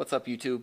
What's up YouTube?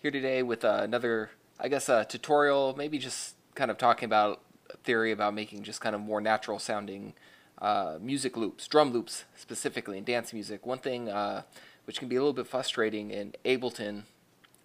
Here today with uh, another, I guess, a tutorial, maybe just kind of talking about a theory about making just kind of more natural sounding uh, music loops, drum loops specifically in dance music. One thing uh, which can be a little bit frustrating in Ableton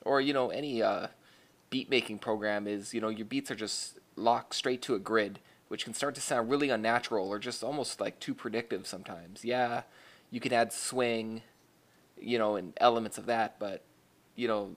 or, you know, any uh, beat making program is, you know, your beats are just locked straight to a grid, which can start to sound really unnatural or just almost like too predictive sometimes. Yeah, you can add swing, you know, and elements of that, but you know,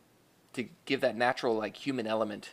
to give that natural like human element,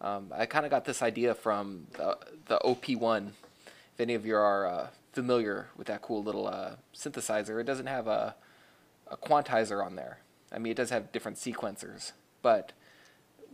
um, I kind of got this idea from the, the OP1. If any of you are uh, familiar with that cool little uh, synthesizer, it doesn't have a, a quantizer on there. I mean, it does have different sequencers, but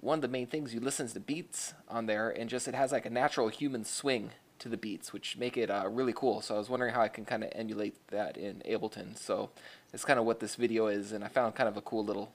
one of the main things you listen to beats on there, and just it has like a natural human swing to the beats, which make it uh, really cool. So I was wondering how I can kind of emulate that in Ableton. So that's kind of what this video is, and I found kind of a cool little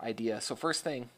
idea. So first thing,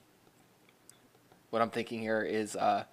what I'm thinking here is uh,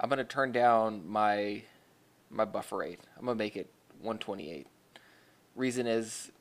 I'm going to turn down my my buffer rate. I'm going to make it 128. Reason is,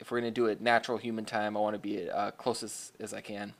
if we're going to do it natural human time, I want to be uh, closest as I can.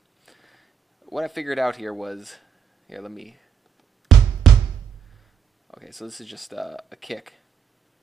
What I figured out here was, here, let me Okay, so this is just a, a kick.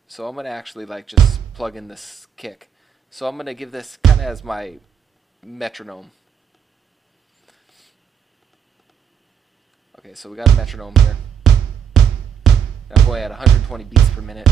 So I'm going to actually like just plug in this kick. So I'm going to give this kind of as my metronome. Okay, so we got a metronome here. I'm going at 120 beats per minute.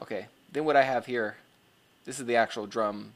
Okay, then what I have here, this is the actual drum,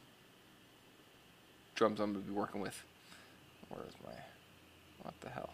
drums I'm going to be working with. Where is my, what the hell?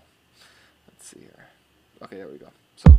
Let's see here. Okay, there we go. So.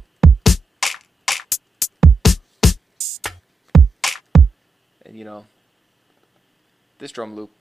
And you know, this drum loop,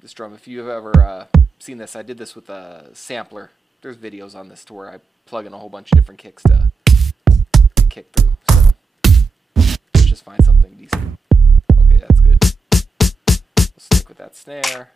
this drum, if you've ever uh, seen this, I did this with a sampler. There's videos on this to where I plug in a whole bunch of different kicks to, kick through. So just find something decent. Okay, that's good. We'll stick with that snare.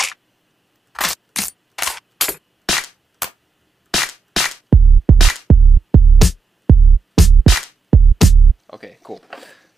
Cool.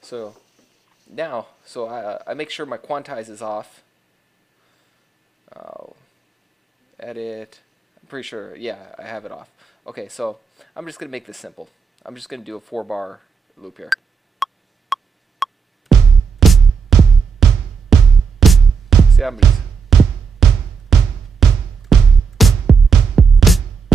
So now, so I, uh, I make sure my quantize is off. I'll edit. I'm pretty sure, yeah, I have it off. Okay, so I'm just going to make this simple. I'm just going to do a four bar loop here. See, I'm just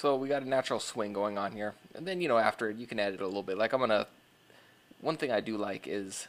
So we got a natural swing going on here. And then, you know, after you can edit a little bit. Like I'm going to, one thing I do like is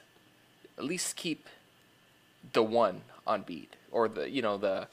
at least keep the one on beat. Or the, you know, the,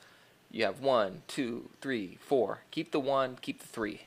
you have one, two, three, four. Keep the one, keep the three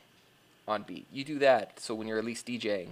on beat. You do that so when you're at least DJing,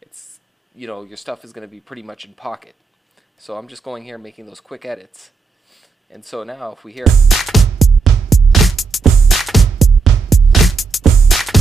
it's, you know, your stuff is going to be pretty much in pocket. So I'm just going here making those quick edits. And so now if we hear...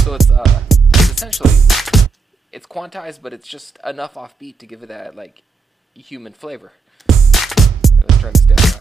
So it's, uh, it's essentially, it's quantized, but it's just enough offbeat to give it that, like, human flavor. Let's turn this down now.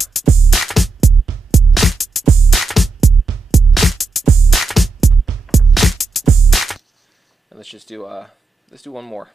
And let's just do, uh, let's do one more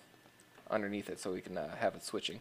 underneath it so we can uh, have it switching.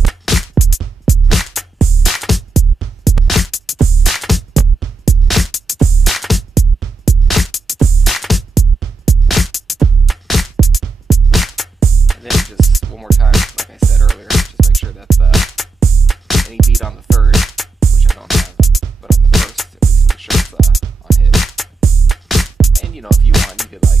You know, if you want, you could like,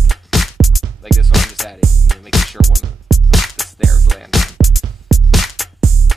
like this one, I'm just adding, you know, making sure one of the snares land.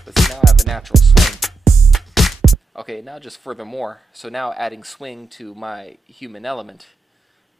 But see, now I have a natural swing. Okay, now just furthermore, so now adding swing to my human element.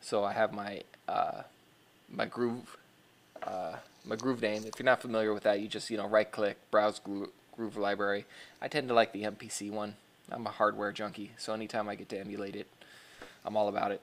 So I have my uh, my groove uh, my groove name. If you're not familiar with that, you just you know right click, browse groove, groove library. I tend to like the MPC one. I'm a hardware junkie, so anytime I get to emulate it, I'm all about it.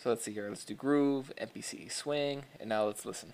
So let's see here. Let's do groove, MPC, swing, and now let's listen.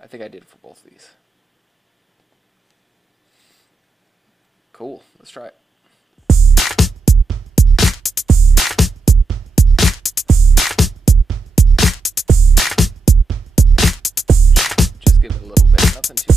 I think I did for both of these. Cool. Let's try it. Just give it a little bit. Nothing too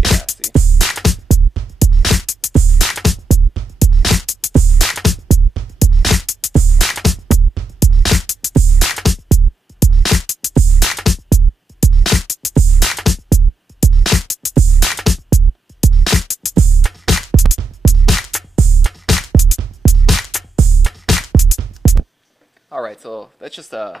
All right, so that's just a,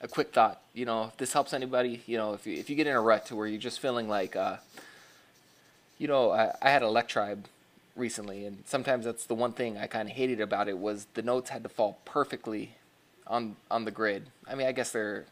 a quick thought. You know, if this helps anybody, you know, if you, if you get in a rut to where you're just feeling like, uh, you know, I, I had Electribe recently, and sometimes that's the one thing I kind of hated about it was the notes had to fall perfectly on on the grid. I mean, I guess there,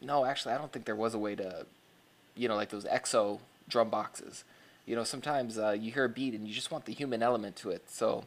no, actually, I don't think there was a way to, you know, like those EXO drum boxes. You know, sometimes uh, you hear a beat and you just want the human element to it. So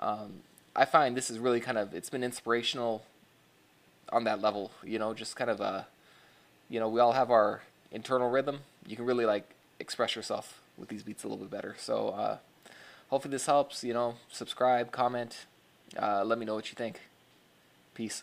um, I find this is really kind of it's been inspirational on that level. You know, just kind of uh, you know, we all have our internal rhythm. You can really like express yourself with these beats a little bit better. So uh, hopefully this helps. You know, subscribe, comment, uh, let me know what you think. Peace.